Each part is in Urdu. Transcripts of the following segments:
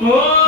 Yeah.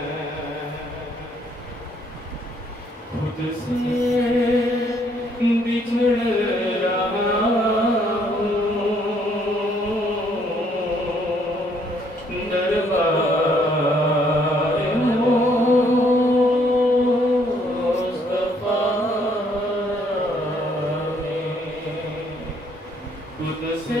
خود سے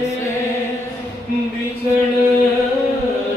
بچھڑ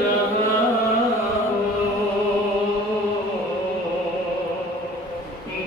رہا ہوں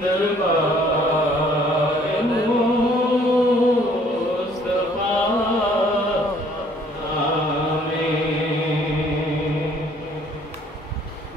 دربار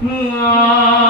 Allah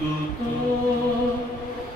tutto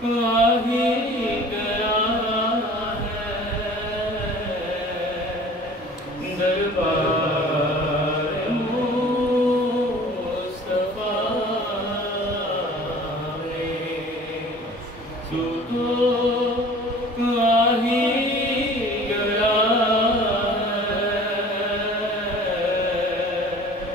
ahi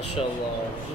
MashaAllah.